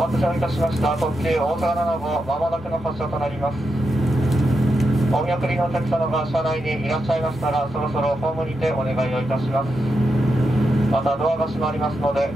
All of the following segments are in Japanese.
お待たせいたしました特急大阪7号まもなくの発車となりますお見送りのお客様が車内にいらっしゃいましたらそろそろホームにてお願いをいたしますまたドアが閉まりますので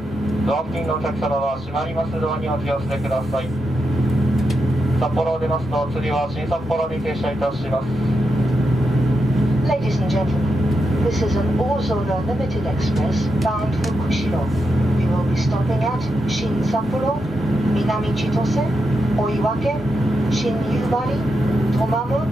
ドア付近のお客様は閉まりますドアにお気を付けください札幌を出ますと次は新札幌に停車いたします Ladies and gentlemen, this is an Ozora Limited Express bound for Kushiro. stopping at Shin Sapporo, Minami Chitose, Oiwake, Shin Yubari, Tomamu,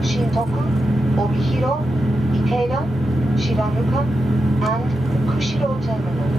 Shintoku, Obihiro, Ikeda, Shiranuka, and Kushiro Terminal.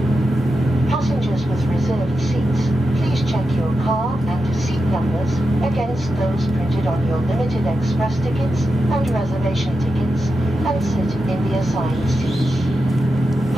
Passengers with reserved seats, please check your car and seat numbers against those printed on your limited express tickets and reservation tickets and sit in the assigned seats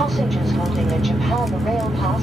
passengers holding a Japan Rail Pass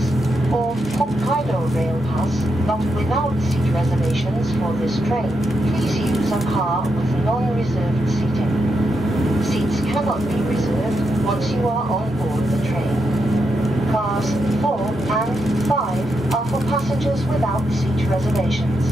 or Hokkaido Rail Pass, but without seat reservations for this train, please use a car with non-reserved seating. Seats cannot be reserved once you are on board the train. Cars 4 and 5 are for passengers without seat reservations.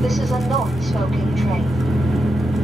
This is a non-smoking train.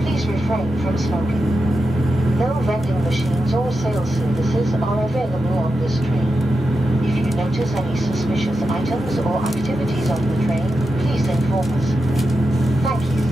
Please refrain from smoking. No vending machines or sales services are available on this train. If you notice any suspicious items or activities on the train, please inform us. Thank you.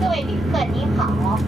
各位旅客您好，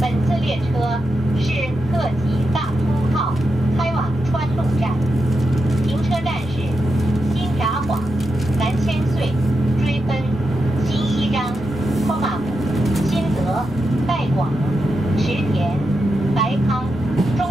本次列车是特急大通号开往川路站。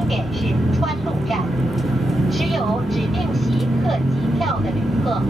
点是川路站。持有指定席客机票的旅客，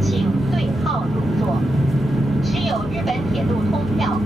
请对号入座。持有日本铁路通票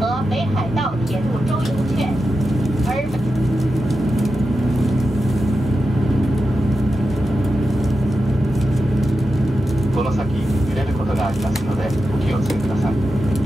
和北海道铁路周游券而。この先揺れることがありますので、ください。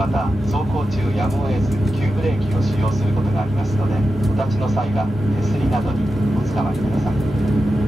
また走行中やむを得ず急ブレーキを使用することがありますのでお立ちの際は手すりなどにおつかまりください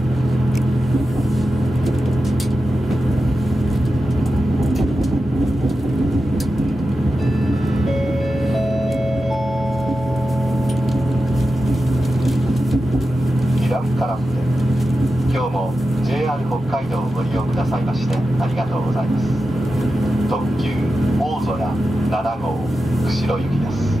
城行きです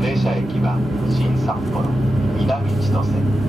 停車駅は新札幌南千歳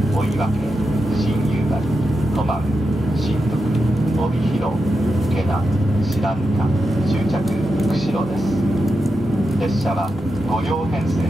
追分新夕張泊丸新徳帯広池名白糠終着釧路です列車は5両編成前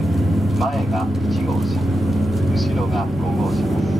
が1号車後ろが5号車です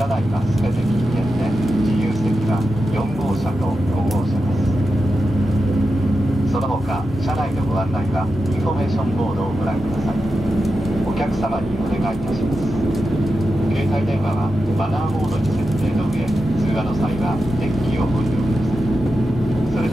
車内は全て禁煙で自由席は4号車と5号車のほか車内のご案内はインフォメーションボードをご覧くださいお客様にお願いいたします携帯電話はマナーモードに設定の上通話の際はデッキをご利用く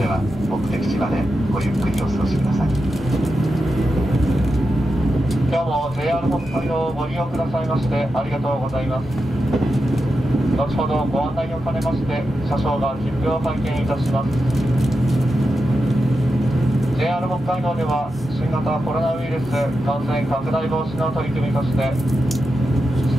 ださいそれでは目的地までごゆっくりお過ごしください今日も JR 北海道をご利用くださいましてありがとうございます後ほどご案内を兼ねまして車掌が切符を拝見いたします JR 北海道では新型コロナウイルス感染拡大防止の取り組みとして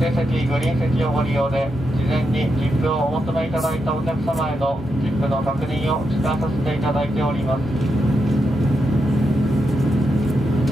指定席グリーン席をご利用で事前に切符をお求めいただいたお客様への切符の確認を時間させていただいております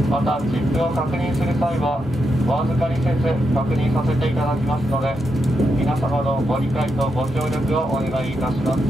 また切符を確認する際はお預かりせず確認させていただきますので皆様のご理解とご協力をお願いいたします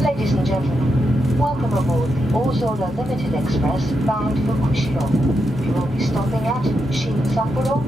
Ladies and gentlemen. Welcome aboard the the Limited Express bound for Kushiro. You will be stopping at Shin Sapporo,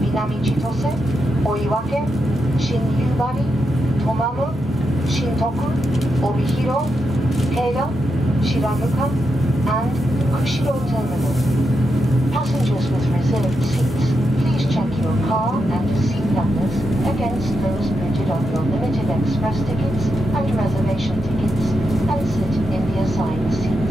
Minami Chitose, Oiwake, Shin Yubari, Tomamu, Shintoku, Obihiro, Keida, Shiramuka, and Kushiro Terminal. Passengers with reserved seats, please check your car and seat numbers against those printed on your Limited Express tickets and reservation tickets and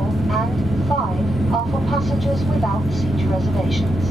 4 and 5 are for passengers without seat reservations.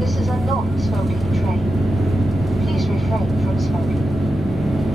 This is a non-smoking train. Please refrain from smoking.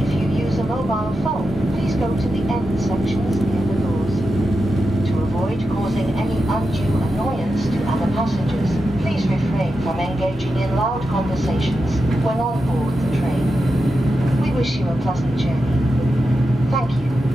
If you use a mobile phone, please go to the end sections near the doors. To avoid causing any undue annoyance to other passengers, please refrain from engaging in loud conversations when on board the train. We wish you a pleasant journey. Thank you.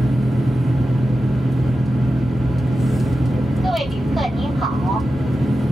您好，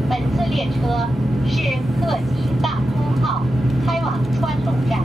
本次列车是特急大通号，开往川路站。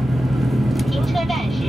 停车站是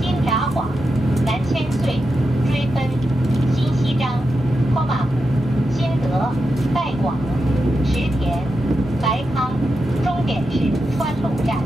新札幌、南千岁、追分、新西张、托马新德、代广、池田、白康，终点是川路站。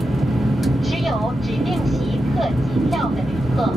持有指定席客机票的旅客，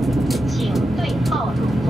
请对号入座。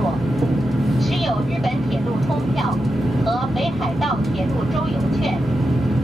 铁路周游券，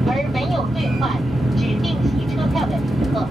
而没有兑换指定席车票的旅客，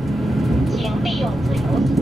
请利用自由席。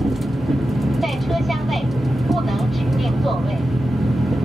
在车厢内不能指定座位，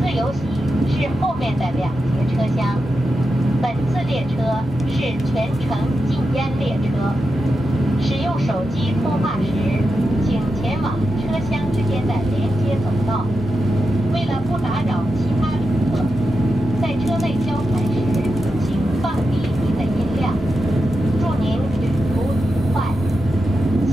自由席是后面的两节车厢。本次列车是全程禁烟列车。使用手机通话时，请前往车厢之间的连接走道。为了不打扰其他旅客，在车内交流。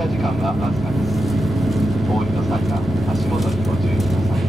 車時間はわずかです通りの際は足元にご注意ください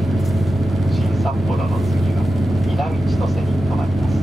新札幌の次は南千歳に止まります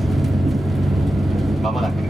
まもなく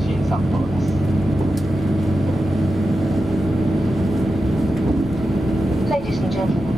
新札幌です新札幌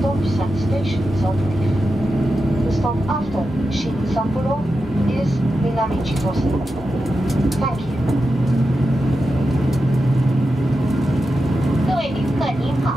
Stops stations are brief. 各位旅客您好，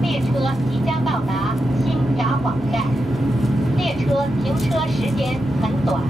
列车即将到达新夹网站，列车停车时间很短，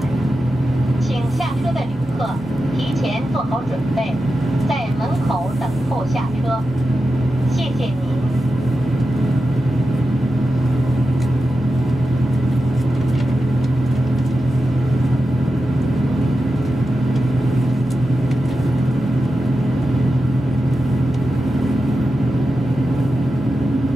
请下车的旅客提前做好准备，在门口等候下车。谢谢您。